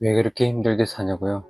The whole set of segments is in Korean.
왜 그렇게 힘들게 사냐고요?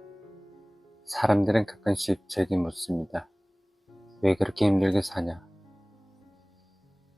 사람들은 가끔씩 제게 묻습니다. 왜 그렇게 힘들게 사냐?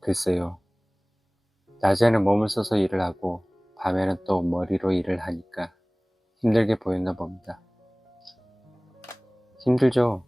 글쎄요. 낮에는 몸을 써서 일을 하고 밤에는 또 머리로 일을 하니까 힘들게 보였나 봅니다. 힘들죠?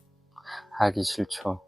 하기 싫죠.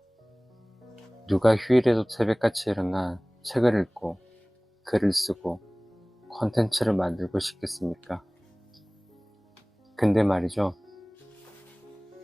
누가 휴일에도 새벽같이 일어나 책을 읽고 글을 쓰고 콘텐츠를 만들고 싶겠습니까? 근데 말이죠.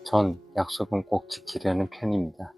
전 약속은 꼭 지키려는 편입니다.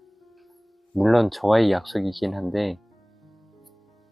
물론 저와의 약속이긴 한데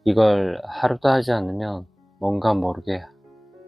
이걸 하루도 하지 않으면 뭔가 모르게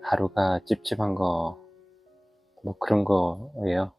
하루가 찝찝한 거, 뭐 그런 거예요.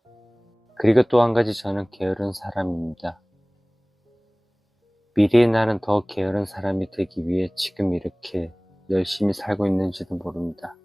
그리고 또 한 가지 저는 게으른 사람입니다. 미래의 나는 더 게으른 사람이 되기 위해 지금 이렇게 열심히 살고 있는지도 모릅니다.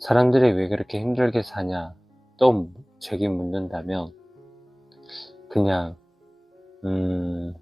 사람들이 왜 그렇게 힘들게 사냐 또 제게 묻는다면 그냥 음,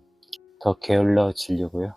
더 게을러지려고요.